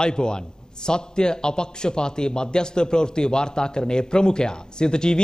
අයිබෝවන් සත්‍ය අපක්ෂපාතී මධ්‍යස්ථ ප්‍රවෘත්ති වාර්තාකරණයේ ප්‍රමුඛයා සිත TV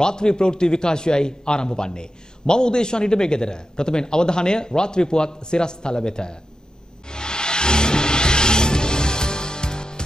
රාත්‍රී ප්‍රවෘත්ති විකාශයයි ආරම්භ වන්නේ. මම උදේශාන ඉඩමේ ගෙදර. ප්‍රථමයෙන් අවධානය රාත්‍රී පුවත් සිරස්තල වෙත.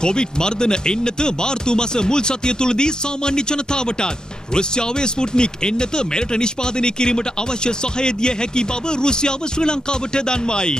කොවිඩ් මර්ධන එන්නත මාර්තු මස මුල් සතිය තුළදී සාමාන්‍ය ජනතාවටත් රුසියාවේ ස්පුට්නික් එන්නත මෙරට නිෂ්පාදනය කිරීමට අවශ්‍ය සහය දිය හැකි බව රුසියාව ශ්‍රී ලංකාවට දන්වයි.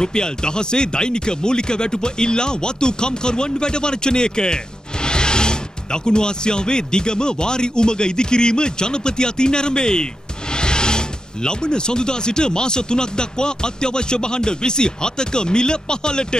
රුපියල් දහසේ දෛනික මූලික වැටුප ඉල්ලා වතු කම්කරුවන් වැඩවර්ජනයක. දකුණු ආසියාවේ දිගම වාරි උමග ඉදිකිරීම ජනපති අතින් නැරඹේ. ලබන සඳුදා සිට මාස තුනක් දක්වා අත්‍යවශ්‍ය බහන්ඩ විසි හතක මිල පහලට.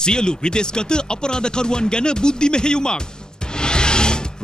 සියලු විදෙස්ගත අපරාධකරුවන් ගැන බුද්ධි මෙහෙයුමක්.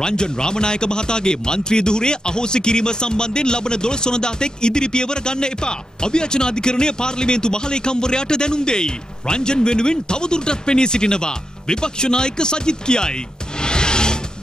රංජන් රාමනායක මහතාගේ මන්ත්‍රී දුහරේ අහෝසි කිරීම සම්බන්ධයෙන් ලබන දොළොස් වනදාතෙක් ඉදිරි පියවර ගන්න එපා. අභියාචනාධිකරණය පාර්ලිමේන්තු මහලේකම්වරයාට දැනුම් දෙයි. රංජන් වෙනුවෙන් තවදුරටත් පෙනී සිටිනවා. විපක්ෂ නායක සජිත් කියයි.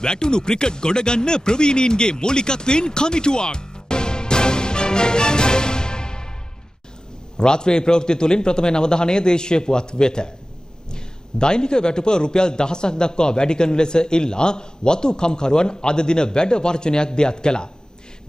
වැටුණු ක්‍රිකට් ගොඩගන්න ප්‍රවීණීන්ගේ මූලිකත්වයෙන් කමිටුවක්. රාත්‍රයේ ප්‍රවෘත්ති තුළින් ප්‍රථම අවධානය දේශීය පුවත් වෙත. දෛනික වැටුප රුපියල් දහසක් දක්වා වැඩි කරන ලෙස ඉල්ලා වතු කම්කරුවන් අද දින වැඩ වර්ජනයක් දියත් කළා.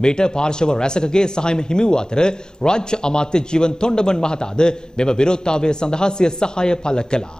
මේට පාර්ශව රැසකගේ සහයම හිමි වූ අතර රාජ්‍ය අමාත්‍ය ජීවන් තොණ්ඩමන් මහතාද මෙම විරෝධතාවය සඳහා සිය සහාය පළ කළා.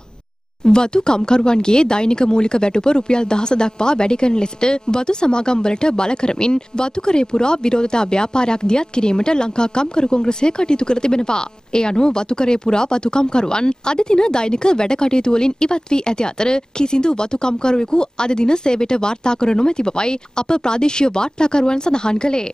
වතු කම්කරුවන්ගේ දෛනික මූලික වැටුප රුපියල් දහස දක්වා වැඩි කරන ලෙසට වතු සමාගම් වලට බල කරමින් වතුකරේ පුරා විරෝධතා ව්‍යාපාරයක් දියත් කිරීමට ලංකා කම්කරු කොංග්‍රසය කටයුතු කර තිබෙනවා. ඒ අනුව වතුකරේ පුරා වතුකම්කරුවන් අද දින දෛනික වැඩ කටයුතු වලින් ඉවත් වී ඇති අතර කිසිදු වතුකම්කරුවෙකු අද දින සේවයට වාර්තා කර නොමැති බවයි අප ප්‍රාදේශීය වාර්තාකරුවන් සඳහන් කළේ.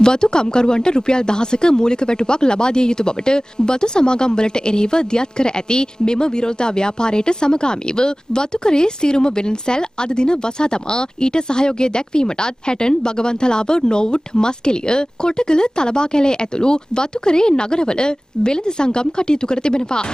වතු කම්කරුවන්ට රුපියල් දහසක මූලික වැටුපක් ලබා දිය යුතු බවට වතු සමාගම් වලට එරෙහිව දියත් කර ඇති මෙම විරෝධතා ව්‍යාපාරයට සමගාමීව වතුකරේ සිරුම වෙළඳසැල් අද දින වසා දමා ඊට සහයෝගය දැක්වීමටත් හැටන් භගවන්තලාව නොවුට් මස්කෙලිය කොටගල තලබා කැලේ ඇතුළු වතුකරේ නගරවල වෙළඳ සංගම් කටයුතු කර තිබෙනවා.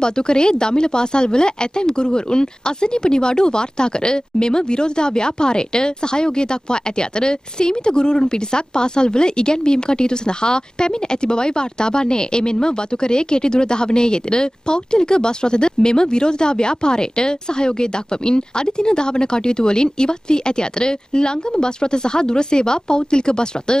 මේ අතර වතුකරේ දමිල පාසල්වල ඇතැම් ගුරුවරුන් අසනීප නිවාඩු වාර්තා කර මෙම විරෝධතා ව්‍යාපාරයට සහයෝගය දක්වා ඇති අතර සීමිත ගුරුවරුන් පිරිසක් පාසල්වල ඉගැන්වීම් කටයුතු සඳහා පැමිණ ඇති බවයි වාර්තා වන්නේ. එමෙන්ම වතුකරේ කෙටි දුර ධාවනයේ යෙදෙන පෞද්ගලික බස් රථද මෙම විරෝධතා ව්‍යාපාරයට සහයෝගය දක්වමින් අදිදින ධාවන කටයුතු වලින් ඉවත් වී ඇති අතර ලංගම බස් රථ සහ දුර සේවා පෞද්ගලික බස් රථ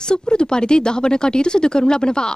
සුපුරුදු පරිදි ධාවන කටයුතු සිදු කරනු ලබනවා.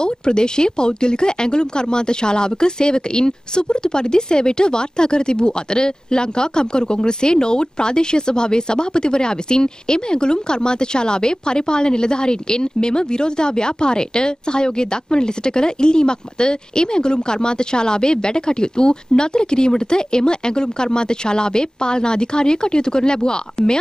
số නොවුට් ප්‍රදේශයේ පෞද්ගලික ඇඟලුම් කර්මාන්ත ශාලාවක සේවකයින් සුපුරුදු පරිදි සේවයට වාර්තා කර තිබූ අතර ලංකා කම්කරු කොංග්‍රසයේ නොවුට් ප්‍රාදේශීය සභාවේ සභාපතිවරයා විසින් එම ඇඟලුම් කර්මාන්ත ශාලාවේ පරිපාලන නිලධාරීන්ගෙන් මෙම විරෝධතා ව්‍යාපාරයට සහයෝගය දක්වන ලෙසට කළ ඉල්ලීමක් මත එම ඇඟලුම් කර්මාන්ත ශාලාවේ වැඩ කටයුතු නතර කිරීමටද එම ඇඟලුම් කර්මාන්ත ශාලාවේ පාලනාධිකාරිය කටයුතු කරන ලැබුවා. මේ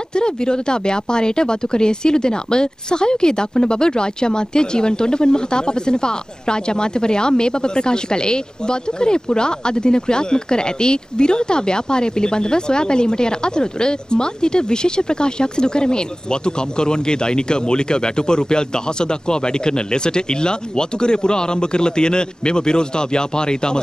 අතර විරෝධතා ව්‍යාපාරයට වතුකරයේ සියලු දෙනාම සහයෝගය දක්වන බව රාජ්‍ය අමාත්‍ය ජීවන් තොණ්ඩමන් මහතා පවසනවා. වෙනවා. රාජ්‍ය අමාත්‍යවරයා මේ බව ප්‍රකාශ කළේ වතුකරේ පුරා අද දින ක්‍රියාත්මක කර ඇති විරෝධතා ව්‍යාපාරය පිළිබඳව සොයා බැලීමට යන අතරතුර මාධ්‍යට විශේෂ ප්‍රකාශයක් සිදු කරමින් වතු කම්කරුවන්ගේ දෛනික මූලික වැටුප රුපියල් දහස දක්වා වැඩි කරන ලෙසට ඉල්ලා වතුකරේ පුරා ආරම්භ කරලා තියෙන මෙම විරෝධතා ව්‍යාපාරය ඉතාම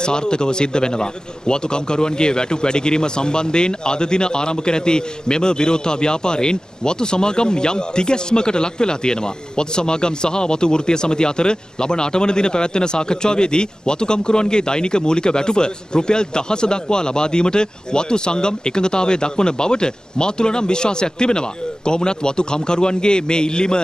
සාර්ථකව සිද්ධ වෙනවා. වතු කම්කරුවන්ගේ වැටුප් වැඩි කිරීම සම්බන්ධයෙන් අද දින ආරම්භ කර ඇති මෙම විරෝධතා ව්‍යාපාරයෙන් වතු සමාගම් යම් තිගැස්මකට ලක් වෙලා තියෙනවා. වතු සමාගම් සහ වතු වෘත්තීය සමිතිය අතර ලබන අටවන දින පැවැත්වෙන සාකච්ඡාවේදී වතුකම්කරුවන්ගේ දෛනික මූලික වැටුප රුපියල් දහස දක්වා ලබා දීමට වතු සංගම් එකඟතාවය දක්වන බවට මා තුළ නම් විශ්වාසයක් තිබෙනවා. කොහොමුණත් වතු කම්කරුවන්ගේ මේ ඉල්ලීම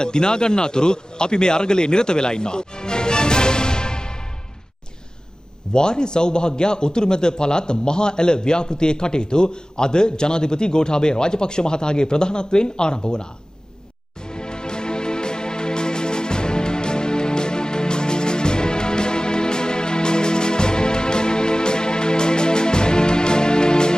දිනාගන්නා තුරු අපි මේ අරගලේ නිරත වෙලා ඉන්නවා. වාරි සෞභාග්‍ය උතුරුමැද පළාත් මහා ඇල ව්‍යාපෘතියේ කටයුතු අද ජනාධිපති ගෝඨාභය රාජපක්ෂ මහතාගේ ප්‍රධානත්වයෙන් ආරම්භ වුණා.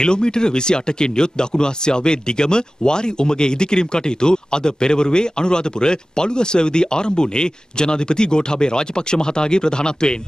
කිලෝමීටර විසි අටකින් යුත් දකුණු ආසියාවේ දිගම වාරි උමගේ ඉදිකිරීම් කටයුතු අද පෙරවරුවේ අනුරාධපුර පළුගස්වැවිදි ආරම්භ වුණේ ජනාධිපති ගෝඨාභය රාජපක්ෂ මහතාගේ ප්‍රධානත්වයෙන්.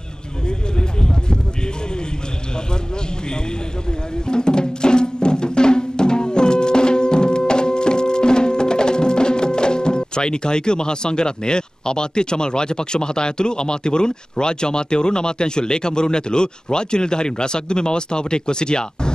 ත්‍රයිනිකායික මහා සංඝරත්නය අමාත්‍ය චමල් රාජපක්ෂ මහතා ඇතුළු අමාත්‍යවරුන් රාජ්‍ය අමාත්‍යවරුන් අමාත්‍යංශ ලේකම්වරුන් ඇතුළු රාජ්‍ය නිලධාරීන් රැසක්ද මෙම අවස්ථාවට එක්ව සිටියා.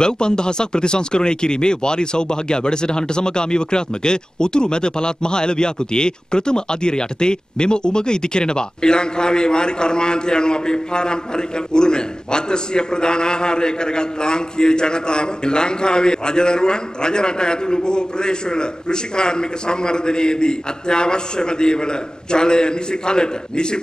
වැව් පන්දහසක් ප්‍රතිසංස්කරණය කිරීමේ වාරි සෞභාග්‍ය වැඩසටහනට සමගාමීව ක්‍රියාත්මක උතුරු මැද පළාත් මහා ඇල ව්‍යාපෘතියේ ප්‍රථම අධීර යටතේ මෙම උමග ඉදිකෙරෙනවා. ශ්‍රී ලංකාවේ වාරි කර්මාන්තය අනුව අපේ පාරම්පරික උරුමය බද්දසිය ප්‍රධාන ආහාරය කරගත් ලාංකීය ජනතාව ලංකාවේ රජදරුවන් රජරට ඇතුළු බොහෝ ප්‍රදේශවල කෘෂිකාර්මික සංවර්ධනයේදී අත්‍යවශ්‍යම දේවල ජලය නිසි කලට නිසි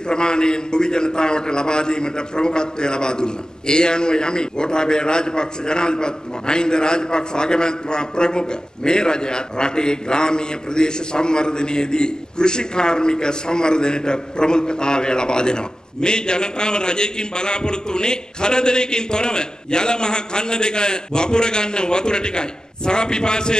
ප්‍රමාණයෙන් භූමි ජනතාවට ලබා දීමට ප්‍රමුඛත්වය ලබා දුන්නා. ඒ අනුව යමි ගෝඨාභය රාජපක්ෂ ජනාධිපති ජනාධිපතිතුමා මහින්ද රාජපක්ෂ අගමැතිතුමා ප්‍රමුඛ මේ රජයත් රටේ ග්‍රාමීය ප්‍රදේශ සංවර්ධනයේදී කෘෂි කාර්මික සංවර්ධනයට ප්‍රමුඛතාවය ලබා දෙනවා. මේ ජනතාව රජයකින් බලාපොරොත්තු වුණේ කරදරයකින් තොරව යල මහ කන්න දෙක වපුර ගන්න වතුර ටිකයි. සාපිපාසය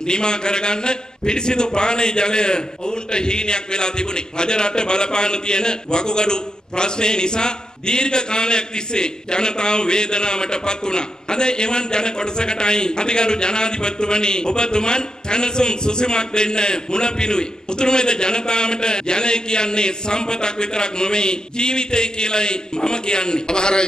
නිමා කරගන්න පිරිසිදු පානීය ජලය ඔවුන්ට හීනයක් වෙලා තිබුණේ. රජරට බලපාන තියෙන වකුගඩු ප්‍රශ්නය නිසා දීර්ඝ කාලයක් තිස්සේ ජනතාව වේදනාවට පත් වුණා. අද එවන් ජන කොටසකටයි අතිගරු ජනාධිපතිතුමනි ඔබතුමන් තනසුම් සුසුමක් දෙන්න මුණ පිළුයි. උතුරුමෙද ජනතාවට ජලය කියන්නේ සම්පතක් විතරක් නෙවෙයි ජීවිතය කියලයි මම කියන්නේ. සමහර අය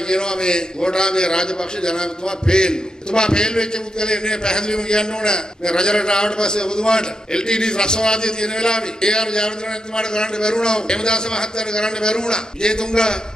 කියනවා මේ ගෝඨාභය රාජපක්ෂ ජනාධිපතිතුමා පේල්. එතුමා පේල් වෙච්ච පුද්ගලයෙක් නේ පැහැදිලිවම කියන්න ඕන. මේ රජරට ආවට පස්සේ ඔබතුමාට LTD රසවාදී තියෙන වෙලාවේ AR ජයවර්ධනතුමාට කරන්න බැරුණා. හේමදාස මහත්තයාට කරන්න බැරුණා. විජේතුංග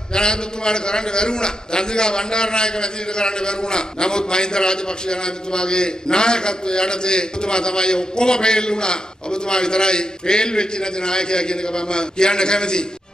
ජනාධිපතිතුමාට කරන්න බැරුණා. චන්ද්‍රිකා බණ්ඩාරනායක මැතිණියට කරන්න බැරුණා. නමුත් මහින්ද රාජපක්ෂ ජනාධිපතිතුමාගේ නායකත්වය යටතේ ඔබතුමා තමයි ඔක්කොම පේල් වුණා. ඔබතුමා විතරයි පේල් වෙච්ච නැති නායකයා කියන එක මම කියන්න කැමතියි.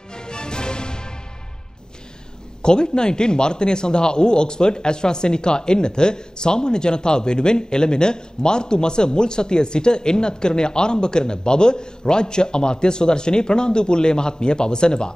COVID-19 වර්ධනය සඳහා වූ ඔක්ස්ෆර්ඩ් ඇස්ට්‍රාසෙනිකා එන්නත සාමාන්‍ය ජනතාව වෙනුවෙන් එළමෙන මාර්තු මස මුල් සතිය සිට එන්නත්කරණය ආරම්භ කරන බව රාජ්‍ය අමාත්‍ය ස්වදර්ශනී ප්‍රනාන්දු පුල්ලේ මහත්මිය පවසනවා.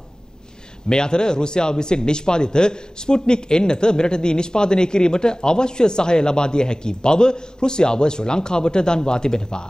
මේ අතර රුසියාව විසින් නිෂ්පාදිත ස්පුට්නික් එන්නත මෙරටදී නිෂ්පාදනය කිරීමට අවශ්‍ය සහාය ලබා දිය හැකි බව රුසියාව ශ්‍රී ලංකාවට දන්වා තිබෙනවා.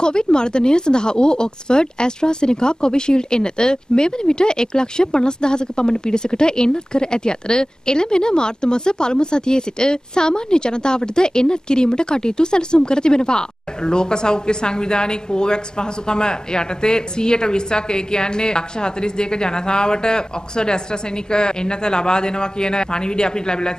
කොවිඩ් මර්ධනය සඳහා වූ ඔක්ස්ෆර්ඩ් ඇස්ට්‍රාසිනිකා කොවිශීල්ඩ් එන්නත මේ වන විට එක් ලක්ෂ පනස් දහසක පමණ පිරිසකට එන්නත් කර ඇති අතර එළමෙන මාර්තු මස පළමු සතියේ සිට සාමාන්‍ය ජනතාවටද එන්නත් කිරීමට කටයුතු සැලසුම් කර තිබෙනවා. ලෝක සෞඛ්‍ය සංවිධානයේ කෝවැක්ස් පහසුකම යටතේ 100ට 20ක් ඒ කියන්නේ ලක්ෂ 42ක ජනතාවට ඔක්ස්ෆර්ඩ් ඇස්ට්‍රාසෙනික එන්නත ලබා දෙනවා කියන පණිවිඩය අපිට ලැබිලා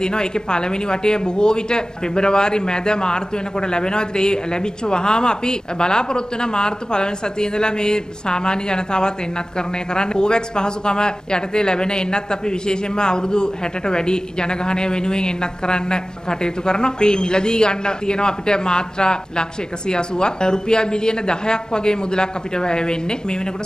තිනවා. ඒකේ පළවෙනි වටය බොහෝ විට පෙබරවාරි මැද මාර්තු වෙනකොට ලැබෙනවා. ඒ ලැබිච්ච වහාම අපි බලා බලාපොරොත්තු වෙන මාර්තු පළවෙනි සතියේ ඉඳලා මේ සාමාන්‍ය ජනතාවත් එන්නත් කරණය කරන්න. කෝවැක්ස් පහසුකම යටතේ ලැබෙන එන්නත් අපි විශේෂයෙන්ම අවුරුදු 60ට වැඩි ජනගහනය වෙනුවෙන් එන්නත් කරන්න කටයුතු කරනවා. අපි මිලදී ගන්න තියෙනවා අපිට මාත්‍රා ලක්ෂ 180ක් රුපියල් බිලියන 10ක් වගේ මුදලක් අපිට වැය වෙන්නේ. මේ වෙනකොට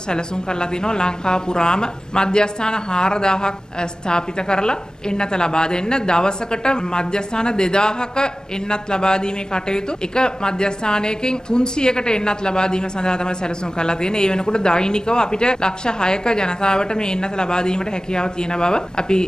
සැලසුම් කරලා තිනවා ලංකාව පුරාම මධ්‍යස්ථාන 4000ක් ස්ථාපිත කරලා එන්නත ලබා දෙන්න. දවසකට මධ්‍යස්ථාන 2000ක එන්නත් ලබා දීමේ කටයුතු. එක මධ්‍යස්ථානයකින් 300කට එන්නත් එන්නත් ලබා දීම සඳහා තමයි සැලසුම් කරලා තියෙන්නේ. ඒ වෙනකොට දෛනිකව අපිට ලක්ෂ 6ක ජනතාවට මේ එන්නත ලබා දීමට හැකියාව තියෙන බව අපි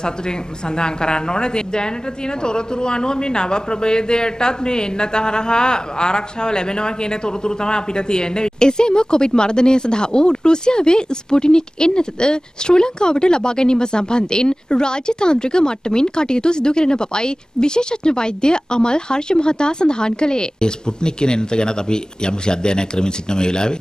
සතුටින් සඳහන් කරන්න ඕනේ. දැනට තියෙන තොරතුරු අනුව මේ නව ප්‍රභේදයටත් මේ එන්නත හරහා ආරක්ෂාව ලැබෙනවා කියන තොරතුරු තමයි අපිට තියෙන්නේ. එසේම කොවිඩ් මර්ධනය සඳහා වූ රුසියාවේ ස්පුටිනික් එන්නතද ශ්‍රී ලංකාවට ලබා ගැනීම සම්බන්ධයෙන් රාජ්‍යතාන්ත්‍රික මට්ටමින් කටයුතු සිදු කරන බවයි විශේෂඥ වෛද්‍ය අමල් හර්ෂ මහතා සඳහන් කළේ. ස්පුට්නික් කියන එන්නත ගැනත් අපි යම්කිසි අධ්‍යයනයක් කරමින් සිටින මේ වෙලාවේ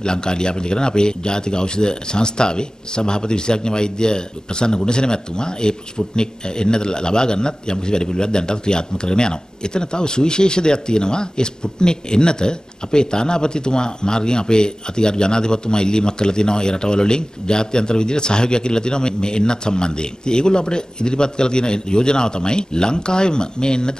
ලංකා ලියාපදිංචි කරන අපේ ජාතික ඖෂධ සංස්ථාවේ සභාපති විශේෂඥ වෛද්‍ය ප්‍රසන්න ගුණසේන මැතිතුමා ඒ ස්පුට්නික් එන්නත ලබා ගන්නත් යම්කිසි වැඩපිළිවෙලක් දැනටත් ක්‍රියාත්මක කරගෙන යනවා. එතන තව සුවිශේෂ දෙයක් තියෙනවා. ඒ ස්පුට්නික් එන්නත අපේ තානාපතිතුමා මාර්ගයෙන් අපේ අතිගරු ජනාධිපතිතුමා ඉල්ලීමක් කරලා තිනවා ඒ රටවල වලින් ජාත්‍යන්තර විදිහට සහයෝගයක් ඉල්ලලා තිනවා මේ එන්නත් සම්බන්ධයෙන්. ඉතින් ඒගොල්ලෝ අපිට ඉදිරිපත් කරලා තියෙන යෝජනාව තමයි ලංකාවෙම මේ එන්නත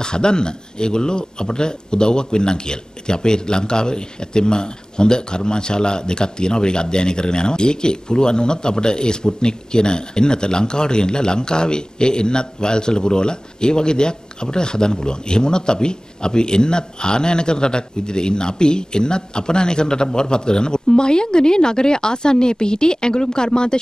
හදන්න ඒගොල්ලෝ අපට උදව්වක් වෙන්නම් කියලා. ඉතින් අපේ ලංකාවේ ඇත්තෙන්ම Fatima හොඳ කර්මාශාලා දෙකක් තියෙනවා ඒක අධ්‍යයනය කරගෙන යනවා. ඒකේ පුළුවන් වුණොත් අපිට ඒ ස්පුට්නික් කියන එන්නත ලංකාවට ගෙනලා ලංකාවේ ඒ එන්නත් වයල්ස් වල පුරවලා ඒ වගේ දෙයක් අපිට හදන්න පුළුවන්. එහෙම වුණොත් අපි අපි එන්නත් ආනයන කරන රටක් විදිහට ඉන්න අපි එන්නත් අපනයන කරන රටක් බවට පත් කරගන්න පුළුවන්. මහියංගනයේ නගරය ආසන්නයේ පිහිටි ඇඟලුම් කර්මාන්ත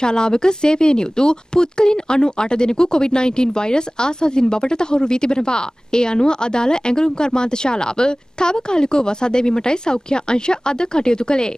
ශාලාවක සේවය නියුතු පුද්ගලින් අනු අට දෙනෙකු COVID-19 වෛරස් ආසාදින් බවට තහවුරු වී තිබෙනවා. ඒ අනුව අදාළ ඇඟලුම් කර්මාන්ත ශාලාව තාවකාලිකව වසා දැමීමටයි සෞඛ්‍ය අංශ අද කටයුතු කළේ.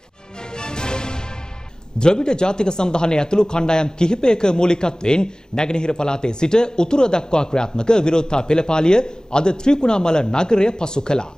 ද්‍රවිඩ ජාතික සන්ධානය ඇතුළු කණ්ඩායම් කිහිපයක මූලිකත්වයෙන් නැගෙනහිර පළාතේ සිට උතුර දක්වා ක්‍රියාත්මක විරෝධතා පෙළපාලිය අද ත්‍රිකුණාමල නගරය පසු කළා.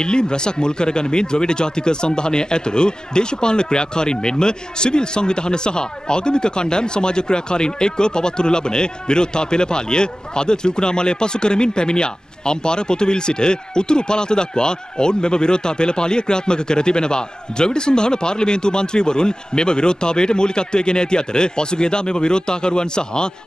එල්ලීම් රසක් මුල් කරගනිමින් ද්‍රවිඩ ජාතික සන්ධානය ඇතුළු දේශපාලන ක්‍රියාකාරීන් මෙන්ම සිවිල් සංවිධාන සහ ආගමික කණ්ඩෑම් සමාජ ක්‍රියාකාරීන් එක්ව පවත්වනු ලබන විරෝධතා පෙළපාලිය අද ත්‍රිකුණාමලය පසු කරමින් පැමිණියා. අම්පාර පොතුවිල් සිට උතුරු පළාත දක්වා ඔවුන් මෙම විරෝධතා පෙළපාලිය ක්‍රියාත්මක කර තිබෙනවා. ද්‍රවිඩ සඳහන පාර්ලිමේන්තු මන්ත්‍රීවරුන් මෙම විරෝධතාවයට මූලිකත්වය ගෙන ඇති අතර පසුගියදා මෙම විරෝධතාකරුවන් සහ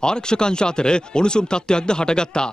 ආරක්ෂකංශ අතර උණුසුම් තත්ත්වයක්ද හටගත්තා.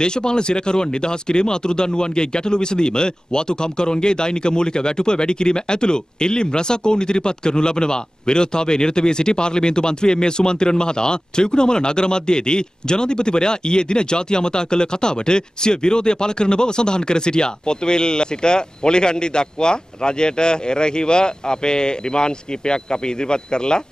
දේශපාලන සිරකරුවන් නිදහස් කිරීම අතුරුදන්නුවන්ගේ ගැටලු විසඳීම වතු කම්කරුවන්ගේ දෛනික මූලික වැටුප වැඩි කිරීම ඇතුළු එල්ලීම් රසක් ඔවුන් ඉදිරිපත් කරනු ලබනවා. විරෝධතාවයේ නිරත වී සිටි පාර්ලිමේන්තු මන්ත්‍රී එම්.ඒ. සුමන්තිරන් මහතා ත්‍රිකුණාමල නගර මධ්‍යයේදී ජනාධිපතිවරයා ඊයේ දින ජාතිය අමතා කළ කතාවට සිය විරෝධය පළ කරන බව සඳහන් කර සිටියා. පොතුවිල් සිට පොලිකණ්ඩි දක්වා රජයට එරහිව අපේ ඩිමාන්ස් කීපයක් අපි ඉදිරිපත් කරලා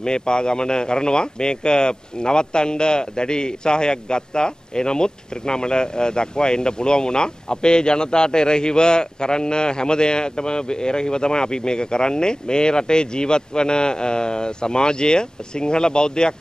මේ පාගමන කරනවා. මේක නවත්තන්ඩ දැඩි උත්සාහයක් ගත්තා. ඒ නමුත් ත්‍රිකුණාමල දක්වා එන්න පුළුවන් වුණා. අපේ ජනතාවට එරහිව කරන්න හැම දෙයකටම එරහිව තමයි අපි මේක කරන්නේ. මේ රටේ ජීවත් වන සමාජය සිංහල බෞද්ධයක්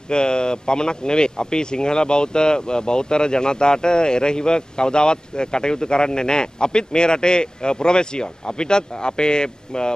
පමණක් නෙවෙයි. අපි සිංහල බෞද්ධ බෞද්ධර ජනතාවට එරහිව කවදාවත් කටයුතු කරන්නේ නැහැ. අපිත් මේ රටේ පුරවැසියන්. අපිටත් අපේ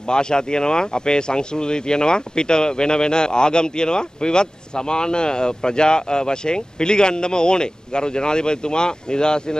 භාෂා තියෙනවා, අපේ සංස්කෘතිය තියෙනවා, අපිට වෙන වෙන ආගම් තියෙනවා. අපිවත් සමාන ප්‍රජා වශයෙන් පිළිගන්නම ඕනේ. ගරු ජනාධිපතිතුමා නිදහසින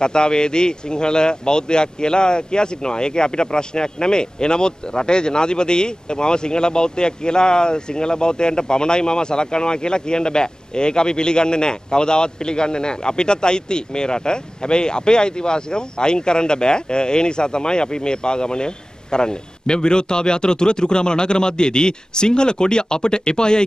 කතාවේදී සිංහල බෞද්ධයක් කියලා කියා සිටිනවා. ඒක අපිට ප්‍රශ්නයක් නෙමෙයි. එනමුත් රටේ ජනාධිපති මම සිංහල බෞද්ධයක් කියලා සිංහල බෞද්ධයන්ට පමණයි මම සලකනවා කියලා කියන්න බෑ. ඒක අපි පිළිගන්නේ නැහැ. කවදාවත් පිළිගන්නේ නැහැ. අපිටත් අයිති මේ රට. හැබැයි අපේ අයිතිවාසිකම් අයින් කරන්න බෑ. ඒ නිසා තමයි අපි මේ පාගමනය කරන්නේ. මෙම විරෝධතාවය අතරතුර ත්‍රිකුණාමල නගර මධ්‍යයේදී සිංහල කොඩිය අපට එපායයි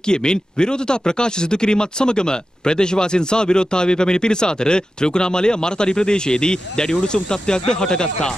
කියමින් විරෝධතා ප්‍රකාශ සිදු කිරීමත් සමගම ප්‍රදේශවාසීන් සහ විරෝධතාවයේ පැමිණි පිරිස අතර ත්‍රිකුණාමලය මරතඩි ප්‍රදේශයේදී දැඩි උණුසුම් තත්ත්වයක්ද හටගත්තා.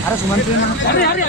අර සුමන්ත්‍රී මහත්තයා හරි හරි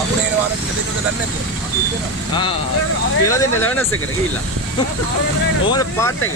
අතට ගිහලා කියලා දෙන්න ලෙවනස් එකට ගිහිල්ලා. ඕන පාට් එක.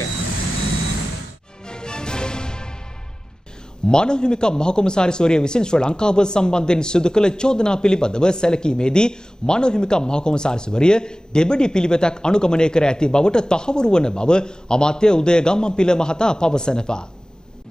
මානව හිමිකම් මහකොමසාරිස්වරිය විසින් ශ්‍රී ලංකාව සම්බන්ධයෙන් සිදු කළ චෝදනා පිළිබඳව සැලකීමේදී මානව හිමිකම් මහකොමසාරිස්වරිය දෙබඩි පිළිවෙතක් අනුගමනය කර ඇති බවට තහවුරු වන බව අමාත්‍ය උදය ගම්මන්පිල මහතා පවසනවා.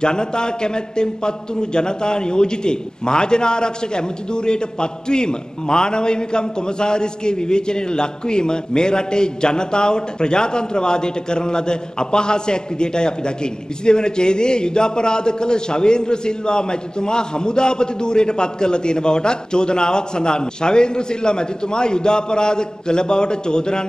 ජනතා කැමැත්තෙන් පත්වුණු ජනතා නියෝජිතයෙක් මහජන ආරක්ෂක ඇමති ධූරයට පත්වීම මානව හිමිකම් කොමසාරිස්ගේ විවේචනයට ලක්වීම මේ රටේ ජනතාවට ප්‍රජාතන්ත්‍රවාදයට කරන ලද අපහාසයක් විදියටයි අපි දකින්නේ. 22 වෙනි ඡේදයේ යුද අපරාධ කළ ශවේන්ද්‍ර සිල්වා මැතිතුමා හමුදාපති ධූරයට පත් කරලා තියෙන බවටත් චෝදනාවක් සඳහන් වෙනවා. ශවේන්ද්‍ර සිල්වා මැතිතුමා යුද අපරාධ කළ බවට චෝදනා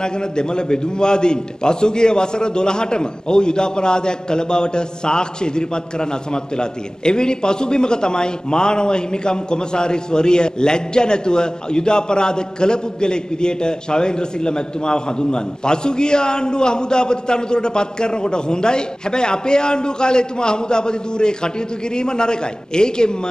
නගන දෙමළ බෙදුම්වාදීන්ට පසුගිය වසර 12ටම ඔහු යුද අපරාධයක් කළ බවට සාක්ෂි ඉදිරිපත් කර කරන්න අසමත් වෙලා තියෙනවා. එවැනි පසුබිමක තමයි මානව හිමිකම් කොමසාරිස්වරිය ලැජ්ජ නැතුව යුද අපරාධ කළ පුද්ගලෙක් විදියට ශවේන්ද්‍ර සිල්ල මැතිතුමාව හඳුන්වන්නේ. පසුගිය ආණ්ඩුව හමුදාපති තනතුරට පත් කරනකොට හොඳයි. හැබැයි අපේ ආණ්ඩුව කාලේ එතුමා හමුදාපති ධූරයේ කටයුතු කිරීම නරකයි. ඒකෙන්ම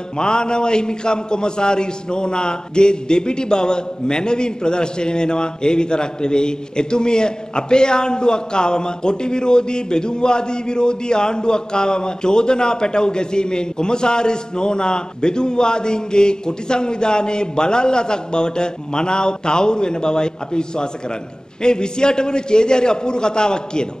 මානව හිමිකම් කොමසාරිස් නෝනාගේ දෙබිඩි බව මැනවින් ප්‍රදර්ශනය වෙනවා. ඒ විතරක් නෙවෙයි. එතුමිය අපේ ආණ්ඩුවක් ආවම කොටි විරෝධී බෙදුම්වාදී විරෝධී ආණ්ඩුවක් ආවම චෝදනා චෝදනා පැටව් ගැසීමෙන් කොමසාරිස් නෝනා බෙදුම්වාදීන්ගේ කොටි සංවිධානයේ බලල් අතක් බවට මනාව තහවුරු වෙන බවයි අපි විශ්වාස කරන්නේ. මේ 28 වන ඡේදයේ හරි අපූර්ව කතාවක් කියනවා.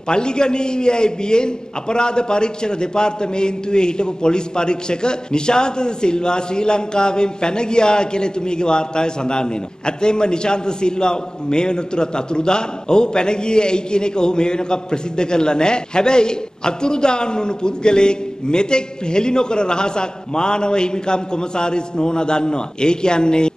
පල්ලිගනීවියයි බියෙන් අපරාධ පරීක්ෂණ දෙපාර්තමේන්තුවේ හිටපු පොලිස් පරීක්ෂක නිශාන්ත සිල්වා ශ්‍රී ලංකාවෙන් පැන ගියා කියලා එතුමියගේ වාර්තාවේ සඳහන් වෙනවා. ඇත්තෙන්ම නිශාන්ත සිල්වා මේ වෙනතුරත් අතුරුදාන්. ඔහු පැන ගියේ ඇයි කියන එක ඔහු මේ වෙනකම් ප්‍රසිද්ධ කරලා නැහැ. හැබැයි අතුරුදාන් වුණු පුද්ගලයෙක් මෙතෙක් හෙළි නොකර රහසක් මානව හිමිකම් කොමසාරිස් නෝනා දන්නවා. ඒ කියන්නේ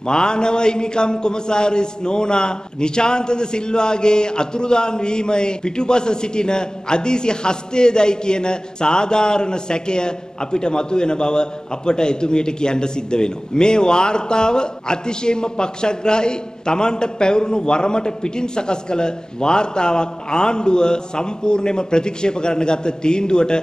මානව හිමිකම් කොමසාරිස් නෝනා නිශාන්තද සිල්වාගේ අතුරුදාන් වීමේ පිටුපස සිටින අදීසි හස්තයේදයි කියන සාධාරණ සැකය අපිට මතුවෙන බව අපට එතුමියට කියන්න සිද්ධ වෙනවා. මේ වාර්තාව අතිශයින්ම පක්ෂග්‍රාහී Tamanට පැවරුණු වරමට පිටින් සකස් කළ වාර්තාවක් ආණ්ඩුව සම්පූර්ණයෙන්ම ප්‍රතික්ෂේප කරන්න ගත්ත තීන්දුවට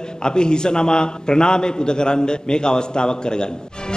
අපි හිස නමා ප්‍රණාමය පුද කරන්න මේක අවස්ථාවක් කරගන්නවා.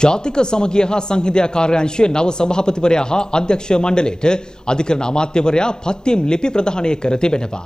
ජාතික සමගිය හා සංහිඳයා කාර්යාංශයේ නව සභාපතිවරයා හා අධ්‍යක්ෂ මණ්ඩලයට අධිකරණ අමාත්‍යවරයා පත්වීම් ලිපි ප්‍රදානය කර තිබෙනවා.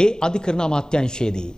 ඒ අධිකරණ අමාත්‍යංශයේදී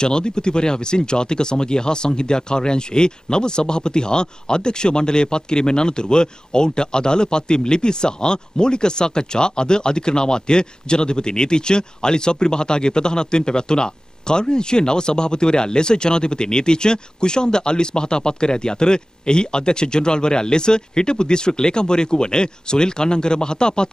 ජනාධිපතිවරයා විසින් ජාතික සමගිය හා සංහිඳයා කාර්යාංශයේ නව සභාපති හා අධ්‍යක්ෂ මණ්ඩලය පත් කිරීමෙන් අනතුරුව ඔවුන්ට අදාළ පත්වීම් ලිපි සහ මූලික සාකච්ඡා අද අධිකරණ අමාත්‍ය ජනාධිපති නීතිච්ච අලි සොප්‍රි මහතාගේ ප්‍රධානත්වයෙන් පැවැත්වුණා. කාර්යංශයේ නව සභාපතිවරයා ලෙස ජනාධිපති නීතිච්ච කුෂාන්ද අල්විස් මහතා පත් කර ඇති අතර එහි අධ්‍යක්ෂ ජනරාල්වරයා ලෙස හිටපු දිස්ත්‍රික් ලේකම්වරයෙකු වන සුනිල් කන්නංගර මහතා පත්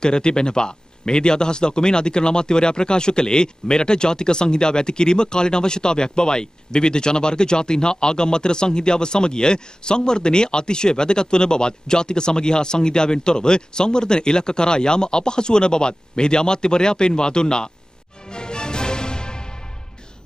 කර තිබෙනවා. මෙහිදී අදහස් දක්වමින් අධිකරණ අමාත්‍යවරයා ප්‍රකාශ කළේ මෙරට ජාතික සංහිඳාව ඇති කිරීම කාලීන අවශ්‍යතාවයක් බවයි. විවිධ ජනවර්ග ජාතීන් හා ආගම් අතර සංහිඳාව සමගිය සංවර්ධනයේ අතිශය වැදගත් වන බවත් ජාතික සමගිය හා සංහිඳාවෙන් තොරව සංවර්ධන ඉලක්ක කරා යාම අපහසු වන බවත් මෙහිදී අමාත්‍යවරයා පෙන්වා දුන්නා.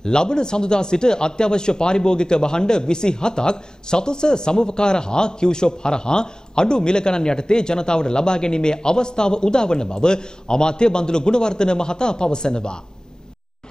ලබන සඳුදා සිට අත්‍යවශ්‍ය පාරිභෝගික භාණ්ඩ විසි හතක් සතුස සමුපකාර හා කිව්ෂොප් හරහා අඩු මිල ගණන් යටතේ ජනතාවට ලබා ගැනීමේ අවස්ථාව උදාවන බව අමාත්‍ය බඳුල ගුණවර්ධන මහතා පවසනවා.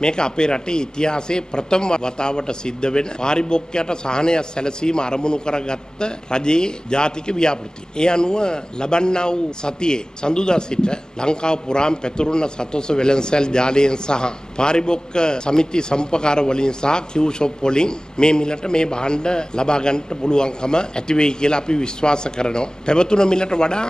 මේක අපේ රටේ ඉතිහාසයේ ප්‍රථම වතාවට සිද්ධ වෙන පාරිභෝග්‍යයට සහනයක් සැලසීම අරමුණු කරගත්ත රජයේ ජාතික ව්‍යාපෘතිය. ඒ අනුව ලබන්නා වූ සතියේ සඳුදා සිට ලංකාව පුරාම පැතුරුණ සතොස වෙළඳසැල් ජාලයෙන් සහ පාරිභෝග්‍ය සමිති සම්පකාර වලින් සහ කිව් ෂොප් වලින් මේ මිලට මේ භාණ්ඩ ලබා ගන්නට පුළුවන්කම ඇති වෙයි කියලා අපි විශ්වාස කරනවා. පැවතුන මිලට වඩා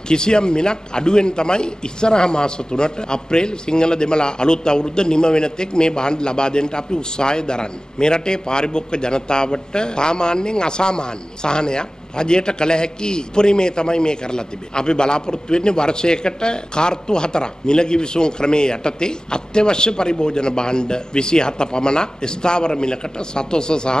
කිසියම් මිලක් අඩුවෙන් තමයි ඉස්සරහ මාස තුනට අප්‍රේල් සිංහල දෙමළ අලුත් අවුරුද්ද නිම වෙන තෙක් මේ බාණ්ඩ ලබා දෙන්නට අපි උත්සාහය දරන්නේ. මේ රටේ පාරිභෝගික ජනතාවට සාමාන්‍යයෙන් අසාමාන්‍ය සහනයක් රජයට කළ හැකි උපරිමේ තමයි මේ කරලා තිබෙන්නේ. අපි බලාපොරොත්තු වෙන්නේ වර්ෂයකට කාර්තු හතරක් මිල ගිවිසුම් ක්‍රමයේ යටතේ අත්‍යවශ්‍ය පරිභෝජන භාණ්ඩ 27 පමණක් ස්ථාවර මිලකට සතොස සහ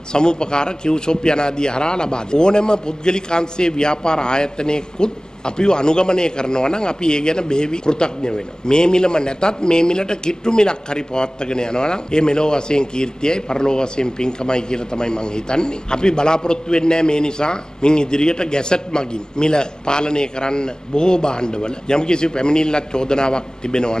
සමුපකාර කිව්ෂොප් යනාදී හරහා ලබා දෙනවා. ඕනෑම පුද්ගලිකාංශයේ ව්‍යාපාර ආයතනයකුත් අපිව අනුගමනය කරනවා නම් අපි ඒ ගැන බෙහෙවි කෘතඥ වෙනවා. මේ මිලම නැතත් මේ මිලට කිට්ටු මිලක් හරි පවත්වාගෙන යනවා නම් ඒ මෙලෝ වශයෙන් කීර්තියයි පරලෝ වශයෙන් පින්කමයි කියලා තමයි මම හිතන්නේ. අපි බලාපොරොත්තු වෙන්නේ මේ නිසා මින් ඉදිරියට ගැසට් මගින් මිල පාලනය කරන්න බොහෝ භාණ්ඩවල යම්කිසි පැමිණිල්ලක් චෝදනාවක් තිබෙනවා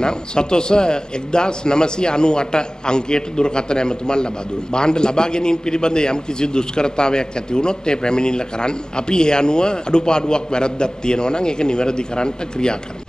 නම් සතොස 1998 අංකයට දුරකථන ඇමතුමක් ලබා දුන්නා. භාණ්ඩ ලබා ගැනීම පිළිබඳ යම්කිසි දුෂ්කරතාවයක් ඇති වුණොත් ඒ පැමිණිල්ල කරන්න අපි ඒ අනුව අඩුපාඩුවක් වැරද්දක් තියෙනවා නම් ඒක නිවැරදි කරන්නට ක්‍රියා කරනවා.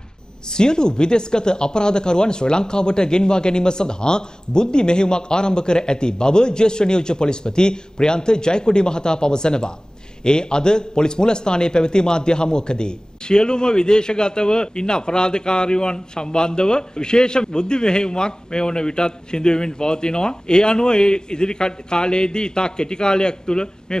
සියලු විදෙස්ගත අපරාධකරුවන් ශ්‍රී ලංකාවට ගෙන්වා ගැනීම සඳහා බුද්ධි මෙහෙයුමක් ආරම්භ කර ඇති බව ජ්‍යෙෂ්ඨ නියෝජ්‍ය පොලිස්පති ප්‍රියන්ත ජයකොඩි මහතා පවසනවා. ඒ අද පොලිස් මුලස්ථානයේ පැවති මාධ්‍ය හමුවකදී. සියලුම විදේශගතව ඉන්න අපරාධකාරීවන් සම්බන්ධව විශේෂ බුද්ධි මෙහෙයුමක් මේ වන විටත් සිදුවමින් පවතිනවා. ඒ අනුව ඒ ඉදිරි කාලයේදී ඉතා කෙටි කාලයක් තුළ මේ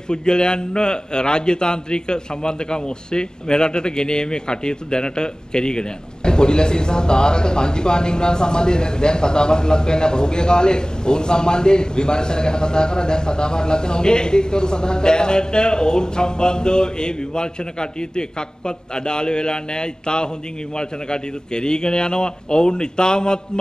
පුද්ගලයන්ව රාජ්‍යතාන්ත්‍රික සම්බන්ධකම් ඔස්සේ මෙරටට ගෙනීමේ කටයුතු දැනට කෙරීගෙන යනවා. පොඩිලසිල් සහ තාරක කංචිපාන ඉම්රාන් සම්බන්ධයෙන් දැන් කතාබහට ලක් වෙන පහුගිය කාලේ ඔවුන් සම්බන්ධයෙන් විමර්ශන ගැන කතා කරා දැන් කතාබහට ලක් වෙන ඔවුන්ගේ නීතිඥවරු සඳහන් කරා දැනට ඔවුන් සම්බන්ධව ඒ විමර්ශන කටයුතු එකක්වත් අඩාල වෙලා නැහැ. ඉතා හොඳින් විමර්ශන කටයුතු කෙරීගෙන යනවා. ඔවුන් ඉතාමත්ම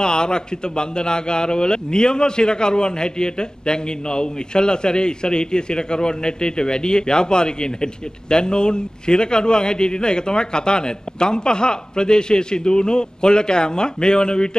ආරක්ෂිත බන්ධනාගාරවල නියම සිරකරුවන් හැටියට දැන් ඉන්නවා. ඔවුන් ඉස්සල්ලා සැරේ ඉස්සර හිටිය සිරකරුවන් හැටියට වැඩි ව්‍යාපාරිකයන් හැටියට. දැන් ඔවුන් සිරකරුවන් හැටියට ඉන්න ඒක තමයි කතා නැත්. ගම්පහ ප්‍රදේශයේ සිදු වුණු කොල්ල කෑම මේ වන විට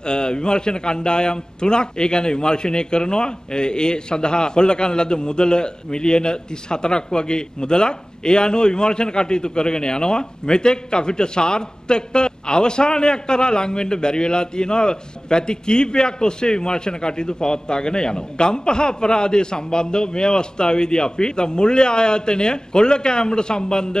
විමර්ශන කණ්ඩායම් තුනක් ඒ ගැන විමර්ශනය කරනවා. ඒ සඳහා කොල්ලකන් ලද මුදල මිලියන 34ක් වගේ මුදලක් ඒ අනුව විමර්ශන කටයුතු කරගෙන යනවා. මෙතෙක් අපිට සාර්ථක අවසානයක් කරා ලං වෙන්න බැරි වෙලා තියෙනවා පැති කීපයක් ඔස්සේ විමර්ශන කටයුතු පවත්වාගෙන යනවා. ගම්පහ අපරාධය සම්බන්ධව මේ අවස්ථාවේදී අපි මුල්‍ය ආයතනය කොල්ල කෑමට සම්බන්ධ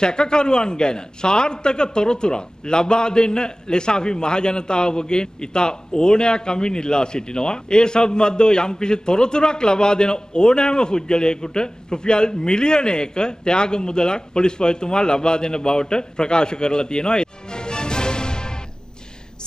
සැකකරුවන් ගැන සාර්ථක තොරතුරක් ලබා දෙන්න ලෙස අපි මහජනතාවගේ ඉතා ඕනෑකමින් ඉල්ලා සිටිනවා. ඒ සම්බන්ධව යම්කිසි තොරතුරක් ලබා දෙන ඕනෑම පුද්ගලයෙකුට රුපියල් මිලියනයක ත්‍යාග මුදලක් පොලිස් පොලිතුමා ලබා දෙන බවට ප්‍රකාශ කරලා තියෙනවා.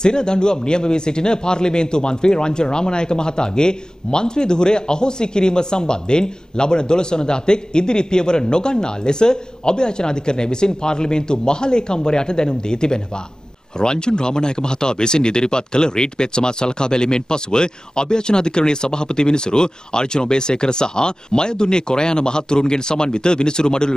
සිර දඬුවම් නියම වී සිටින පාර්ලිමේන්තු මන්ත්‍රී රංජන රාමනායක මහතාගේ මන්ත්‍රී දුහුරේ අහෝසි කිරීම සම්බන්ධයෙන් ලබන 12 වනදා තෙක් ඉදිරි පියවර නොගන්නා ලෙස අභ්‍යාචන අධිකරණය විසින් පාර්ලිමේන්තු මහලේකම්වරයාට දැනුම් දී තිබෙනවා. රංජන් රාමනායක මහතා විසින් ඉදිරිපත් කළ රේට් පෙත් සමත් සලකා බැලීමෙන් පසුව අභ්‍යාචන අධිකරණයේ සභාපති විනිසුරු අර්ජුන ඔබේසේකර සහ මයදුන්නේ කොරයාන මහතුරුන්ගෙන් සමන්විත විනිසුරු මඩුල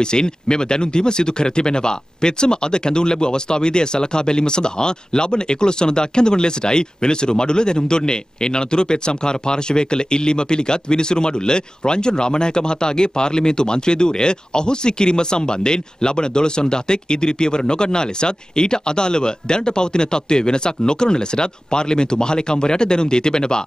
විසින් මෙම දැනුම් දීම සිදු කර තිබෙනවා. පෙත්සම අද කැඳවුම් ලැබූ අවස්ථාවේදී සලකා බැලීම සඳහා ලබන 11 වනදා කැඳවන ලෙසටයි විනිසුරු මඩුල දැනුම් දුන්නේ. එන් අනතුරු පෙත්සම්කාර පාර්ශවය කළ ඉල්ලීම පිළිගත් විනිසුරු මඩුල්ල රංජන් රාමනායක මහතාගේ පාර්ලිමේන්තු මන්ත්‍රී ධූරය අහෝසි කිරීම සම්බන්ධයෙන් ලබන 12 වනදා තෙක් ඉදිරි පියවර නොගන්නා ලෙසත් ඊට අදාළව දැනට දැනට පවතින තත්ත්වයේ වෙනසක් නොකරන ලෙසටත් පාර්ලිමේන්තු මහලේකම්වරයාට දැනුම් දී තිබෙනවා.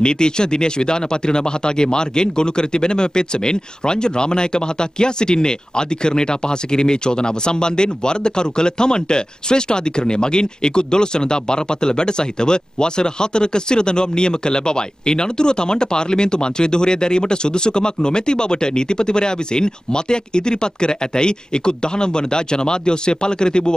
නීතිඥ දිනේෂ් විධානපතිරණ මහතාගේ මාර්ගයෙන් ගොනු කර තිබෙන මෙම පෙත්සමෙන් රංජන් රාමනායක මහතා කියා සිටින්නේ අධිකරණයට අපහාස කිරීමේ චෝදනාව සම්බන්ධයෙන් වරදකරු කළ තමන්ට ශ්‍රේෂ්ඨ අධිකරණය මගින් ඉකුත් 12 වෙනිදා බරපතල වැඩ සහිතව වසර 4ක සිරදඬුවම් නියම කළ බවයි. ඉන් අනතුරුව තමන්ට පාර්ලිමේන්තු මන්ත්‍රී දුහරේ දැරීමට සුදුසුකමක් නොමැති බවට නීතිපතිවරයා විසින් මතයක් ඉදිරිපත් කර ඇතැයි ඉකුත් 19 වනදා ජනමාධ්‍ය ඔස්සේ පළ කර තිබූ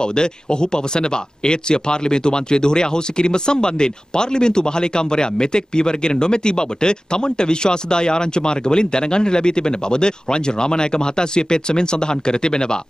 බවද ඔහු පවසනවා. ඒත් සිය පාර්ලිමේන්තු මන්ත්‍රී දුහරේ අහෝසි කිරීම සම්බන්ධයෙන් පාර්ලිමේන්තු මහලේකම්වරයා මෙතෙක් පියවරගෙන නොමැති බවට තමන්ට විශ්වාසදායී ආරංචි මාර්ගවලින් දැනගන්න ලැබී තිබෙන බවද රංජන රාමනායක මහතා සිය පෙත්සමෙන් සඳහන් කර තිබෙනවා.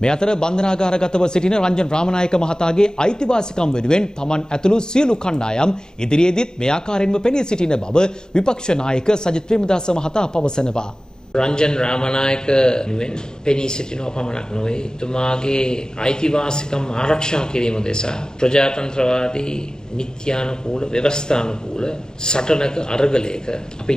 මේ අතර බන්ධනාගාරගතව සිටින රංජන් රාමනායක මහතාගේ අයිතිවාසිකම් වෙනුවෙන් තමන් ඇතුළු සියලු කණ්ඩායම් ඉදිරියේදීත් මේ ආකාරයෙන්ම පෙනී සිටින බව විපක්ෂ නායක සජිත් ප්‍රේමදාස මහතා පවසනවා. රංජන් රාමනායක වෙන් පෙනී සිටිනව පමණක් නොවේ තුමාගේ අයිතිවාසිකම් ආරක්ෂා කිරීම දෙසා ප්‍රජාතන්ත්‍රවාදී නිත්‍යානුකූල ව්‍යවස්ථානුකූල සටනක අරගලයක අපි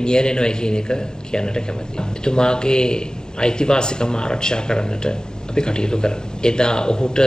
නියැලෙනවා කියන එක කියන්නට කැමතියි. එතුමාගේ අයිතිවාසිකම් ආරක්ෂා කරන්නට අපි කටයුතු කරනවා. එදා ඔහුට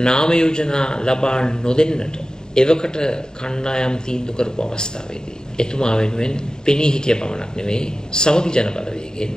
නාම යෝජනා ලබා නොදෙන්නට එවකට කණ්ඩායම් තීන්දුව කරපු අවස්ථාවේදී එතුමා වෙනුවෙන් පෙනී හිටිය පමණක් නෙවෙයි සමගි ජන බලවේගයෙන්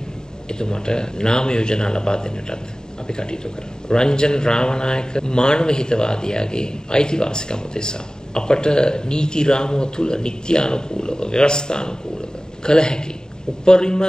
එතුමාට නාම යෝජනා ලබා දෙන්නටත් අපි කටයුතු කරා. රංජන් රාමනායක මානව හිතවාදියාගේ අයිතිවාසිකම උදෙසා අපට නීති රාමුව තුල නිත්‍යානුකූලව ව්‍යවස්ථානුකූලව කළ හැකි උපරිම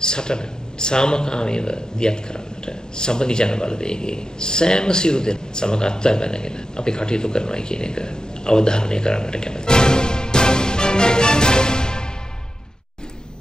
සටන සාමකාමීව දියත් කරන්නට සමගි ජන බලවේගයේ සෑම සියලු දෙන සමග අත්අඩංගුගෙන අපි කටයුතු කරනවා කියන එක අවධාරණය කරන්නට කැමතියි.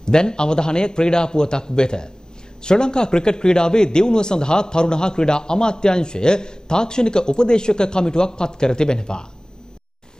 දැන් අවධානය ක්‍රීඩා පුවතක් වෙත. ශ්‍රී ලංකා ක්‍රිකට් ක්‍රීඩාවේ දියුණුව සඳහා තරුණ හා ක්‍රීඩා අමාත්‍යාංශය තාක්ෂණික උපදේශක කමිටුවක් පත් කර තිබෙනවා.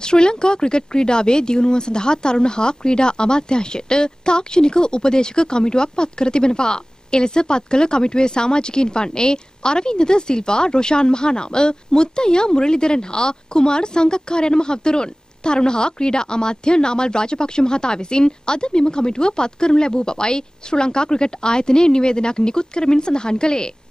ශ්‍රී ලංකා ක්‍රිකට් ක්‍රීඩාවේ දියුණුව සඳහා තරුණ හා ක්‍රීඩා අමාත්‍යංශයට තාක්ෂණික උපදේශක කමිටුවක් පත් කර තිබෙනවා. එලෙස පත් කළ කමිටුවේ සමාජිකින් වන්නේ අරවින්දද සිල්වා රොෂාන් මහානාම මුත්තයියා මුරලිදරන් හා කුමාර් සංගක්කාරයන මහත්තුරුන්. තරුණ හා ක්‍රීඩා අමාත්‍ය නාමල් රාජපක්ෂ මහතා විසින් අද මෙම කමිටුව පත් කරනු ලැබූ බවයි ශ්‍රී ලංකා ක්‍රිකට් ආයතනයේ නිවේදනයක් නිකුත් කරමින් සඳහන් කළේ.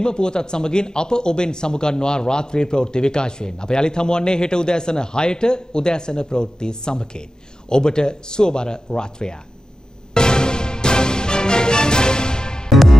එම පුවතත් සමගින් අප ඔබෙන් සමුගන්නවා රාත්‍රී ප්‍රවෘත්ති විකාශයෙන්. අප යළිත් හමුවන්නේ හෙට උදෑසන 6ට උදෑසන ප්‍රවෘත්ති සමකෙන්. ඔබට සුවබර රාත්‍රියක්.